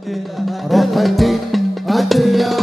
Rahmatin Atiyah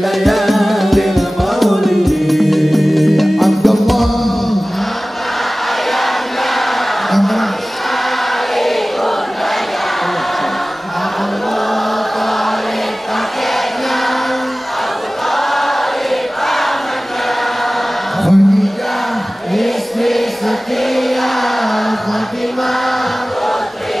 Fatimah Putri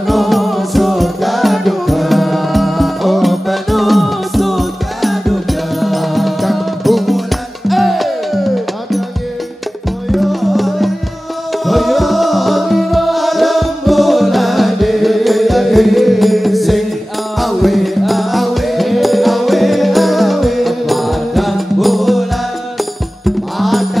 Ada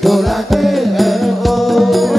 Dolape, oh.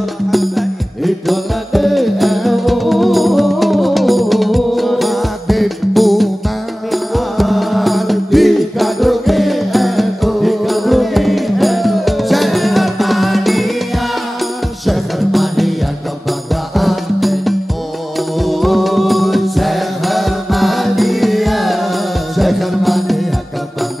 manejar capaz.